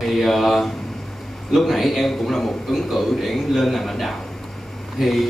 thì uh, lúc nãy em cũng là một ứng cử để lên làm lãnh đạo. Thì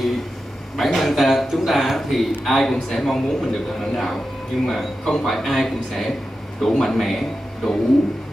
bản thân ta chúng ta thì ai cũng sẽ mong muốn mình được làm lãnh đạo nhưng mà không phải ai cũng sẽ đủ mạnh mẽ đủ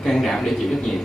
can đảm để chịu trách nhiệm.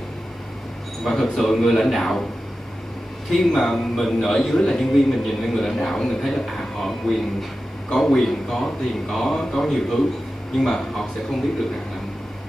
Và thực sự người lãnh đạo khi mà mình ở dưới là nhân viên mình nhìn lên người lãnh đạo mình thấy là à họ quyền có quyền có tiền có có nhiều thứ nhưng mà họ sẽ không biết được rằng là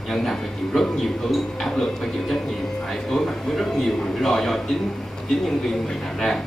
nhân lãnh phải chịu rất nhiều thứ, áp lực phải chịu trách nhiệm, phải đối mặt với rất nhiều rủi ro do chính chính nhân viên mình tạo ra.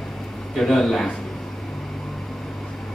Cho nên là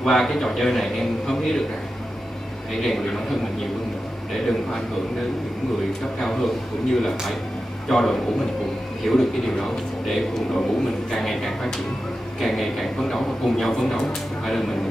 qua cái trò chơi này em không nghĩ được rằng hãy rèn luyện bản thân mình nhiều hơn nữa, để đừng có ảnh hưởng đến những người cấp cao hơn, cũng như là phải cho đội ngũ mình cùng hiểu được cái điều đó, để cùng đội ngũ mình càng ngày càng phát triển, càng ngày càng phấn đấu và cùng nhau phấn đấu. Phải là mình